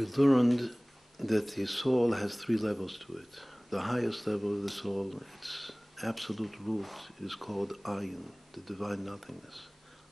We learned that the soul has three levels to it. The highest level of the soul, its absolute root, is called ayin, the divine nothingness.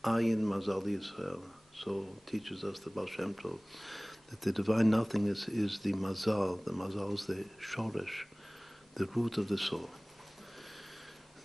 Ayin Mazal Yisrael. So teaches us the Baal Shem Tov that the divine nothingness is the mazal. The mazal is the shoresh, the root of the soul.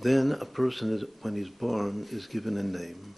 Then a person, is, when he's born, is given a name.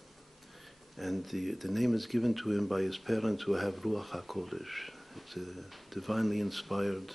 And the, the name is given to him by his parents who have Ruach HaKodesh. It's a divinely inspired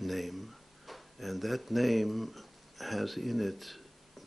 name. And that name has in it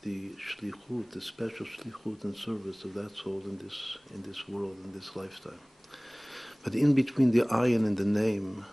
the shlichut, the special shlichut and service of that soul in this, in this world, in this lifetime. But in between the ayin and the name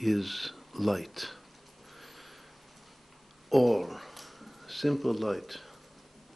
is light. Or simple light.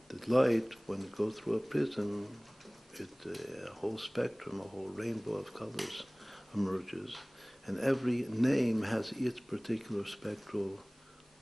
The light, when it goes through a prism, it, a whole spectrum, a whole rainbow of colors emerges. And every name has its particular spectral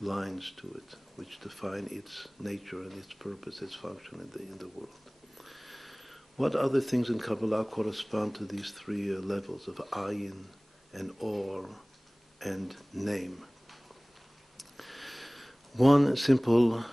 lines to it, which define its nature and its purpose, its function in the, in the world. What other things in Kabbalah correspond to these three uh, levels of ayin and or and name? One simple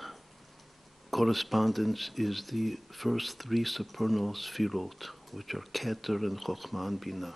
correspondence is the first three supernal sfirot, which are Keter and Chokhmah and Binah.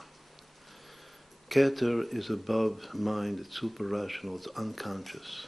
Keter is above mind, it's super rational, it's unconscious.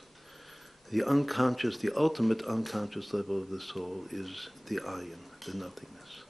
The unconscious, the ultimate unconscious level of the soul is the ayin, the nothingness.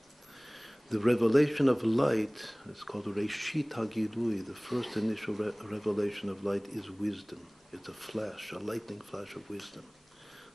The revelation of light, it's called Reshit Hagilui, the first initial re- revelation of light is wisdom. It's a flash, a lightning flash of wisdom.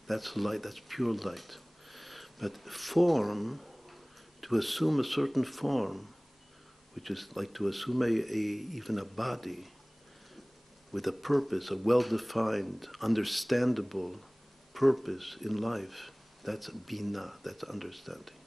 That's light, that's pure light. But form, to assume a certain form, which is like to assume a, a even a body with a purpose, a well-defined, understandable purpose in life, that's bina, that's understanding.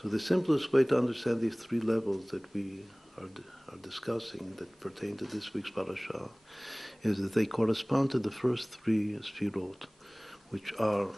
So the simplest way to understand these three levels that we are, are discussing that pertain to this week's parasha is that they correspond to the first three sfirot, which are,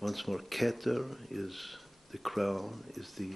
once more, Keter is the crown, is the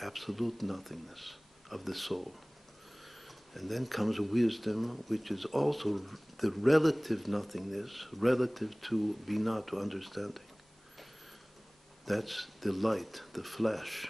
absolute nothingness of the soul. And then comes wisdom, which is also the relative nothingness, relative to Binah, to understanding. That's the light, the flesh.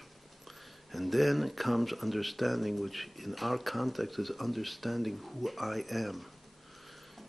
And then comes understanding, which in our context is understanding who I am.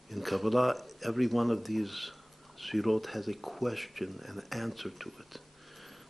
In Kabbalah, every one of these sfirot has a question and answer to it.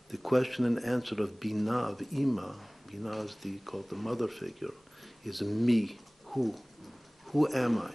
The question and answer of Binah, of Ima, Binah is the, called the mother figure, is me, who? Who am I?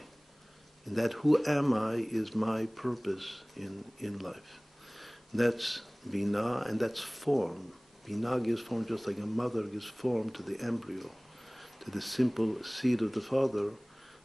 And that who am I is my purpose in, in life. That's Binah, and that's form. Binah gives form just like a mother gives form to the embryo, to the simple seed of the father.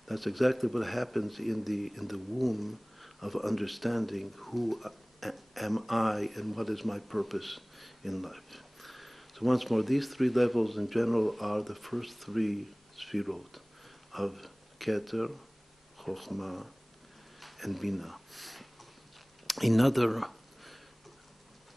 That's exactly what happens in the, in the womb of understanding who uh, am I and what is my purpose in life. So once more, these three levels in general are the first three sfirot of Keter, Chokhmah, and Bina. Another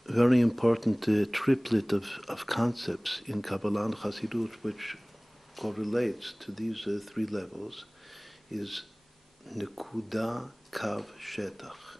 very important uh, triplet of, of concepts in Kabbalah and Hasidut, which correlates to these uh, three levels, is Nekuda Kav Shetach,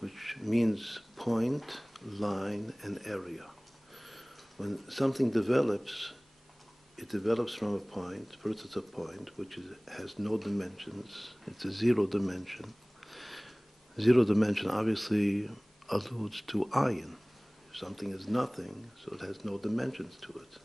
which means point, line, and area. When something develops, it develops from a point. First, it's a point which is, has no dimensions. It's a zero dimension. Zero dimension obviously alludes to ayin. Something is nothing, so it has no dimensions to it.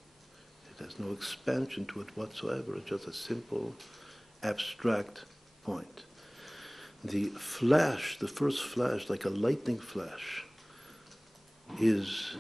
It has no expansion to it whatsoever. It's just a simple, abstract point. The flash, the first flash, like a lightning flash, is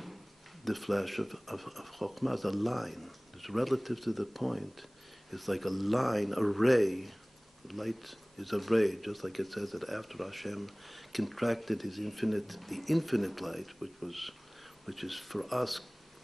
the flash of, of, of Chokhmah, the line. It's relative to the point. It's like a line, a ray. Light is a ray, just like it says that after Hashem contracted his infinite, the infinite light, which was, which is for us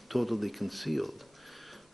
totally concealed,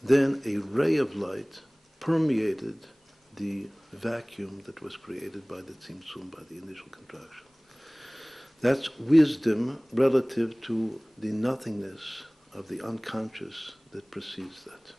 then a ray of light permeated the vacuum that was created by the tzimtzum, by the initial contraction. That's wisdom relative to the nothingness of the unconscious that precedes that.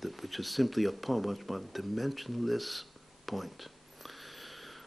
the, which is simply a point, more dimensionless point.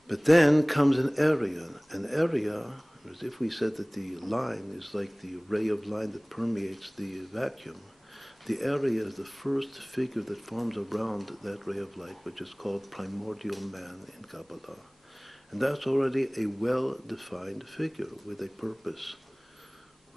But then comes an area. An area, as if we said that the line is like the ray of light that permeates the vacuum. The area is the first figure that forms around that ray of light, which is called primordial man in Kabbalah. And that's already a well-defined figure with a purpose,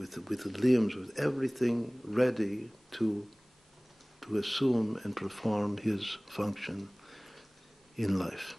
with, with limbs, with everything ready to, to assume and perform his function in life.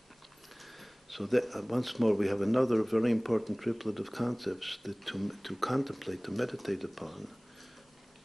So that, uh, once more, we have another very important triplet of concepts that to, to contemplate, to meditate upon,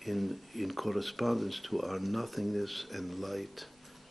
in, in correspondence to our nothingness and light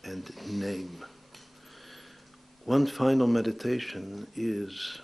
and name. One final meditation is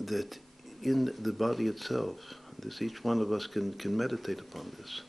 that in the body itself, this each one of us can, can meditate upon this.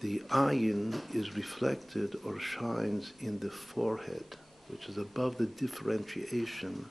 The ayin is reflected or shines in the forehead, which is above the differentiation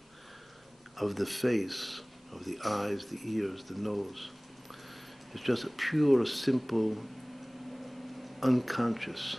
of the face, of the eyes, the ears, the nose. It's just a pure, simple unconscious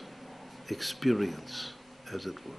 experience, as it were.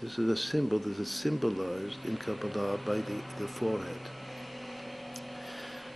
This is a symbol, this is symbolized in Kabbalah by the, the forehead.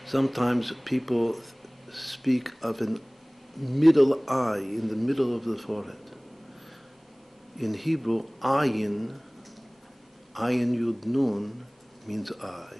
Sometimes people speak of an middle eye in the middle of the forehead. In Hebrew, ayin, ayin yud nun, means eye,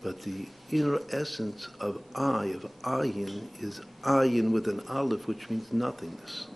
but the inner essence of eye, of ayin, is ayin with an aleph, which means nothingness.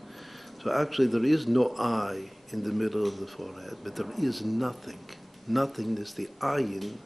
So actually, there is no eye in the middle of the forehead, but there is nothing. Nothingness, the ayin,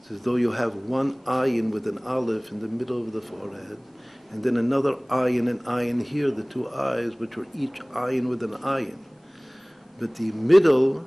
it's as though you have one ayin with an aleph in the middle of the forehead, and then another ayin and ayin here, the two eyes, which are each ayin with an ayin. But the middle,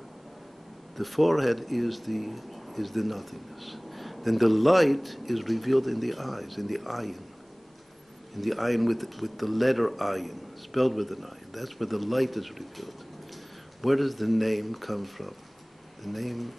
the forehead, is the is the nothingness then the light is revealed in the eyes, in the ayin. In the ayin with, with the letter ayin, spelled with an ayin. That's where the light is revealed. Where does the name come from? The name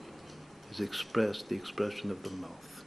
is expressed, the expression of the mouth.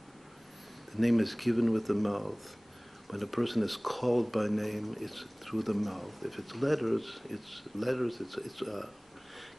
The name is given with the mouth. When a person is called by name, it's through the mouth. If it's letters, it's letters, it's, it's a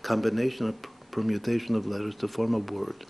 combination, a permutation of letters to form a word.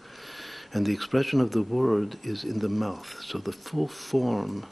And the expression of the word is in the mouth. So the full form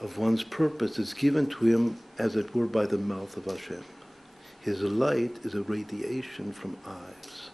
of one's purpose is given to him, as it were, by the mouth of Hashem. His light is a radiation from eyes.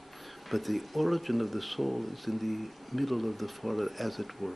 But the origin of the soul is in the middle of the forehead, as it were.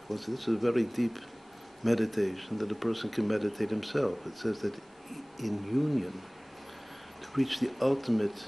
Because this is a very deep meditation that a person can meditate himself. It says that in union, to reach the ultimate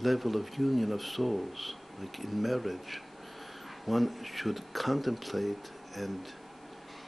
level of union of souls, like in marriage, one should contemplate and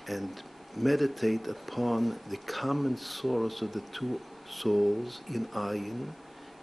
and meditate upon the common source of the two souls in ayin,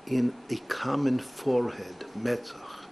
in a common forehead, metzach.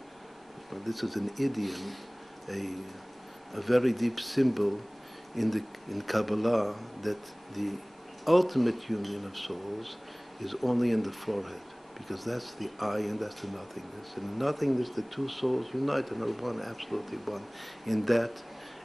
This is an idiom, a, a very deep symbol in the in Kabbalah that the ultimate union of souls is only in the forehead because that's the I and that's the nothingness. And nothingness, the two souls unite and are one, absolutely one, in that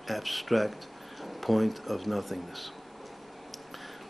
abstract point of nothingness.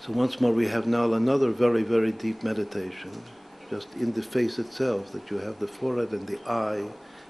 So once more, we have now another very, very deep meditation, just in the face itself, that you have the forehead and the eye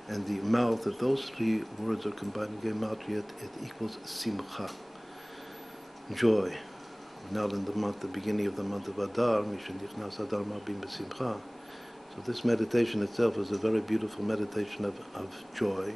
and the mouth. If those three words are combined in Gematria, it, equals simcha, joy. Now in the month, the beginning of the month of Adar, Mishen Nichnas Adar Marbim B'Simcha, so this meditation itself is a very beautiful meditation of, of joy.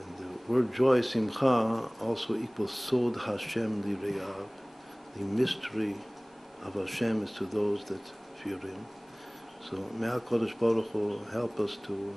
And the word joy, simcha, also equals sod Hashem lireyav. The mystery of Hashem is to those that fear Him. So may HaKadosh Baruch Hu help us to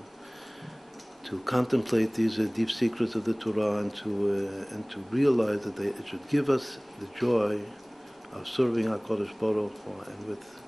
to contemplate these uh, deep secrets of the Torah and to uh, and to realize that they, it should give us the joy of serving HaKadosh Baruch Hu and with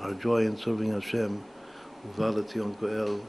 our joy in serving Hashem, Uva L'Tziyon Goel,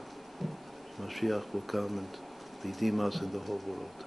Mashiach will come and redeem us in the whole world.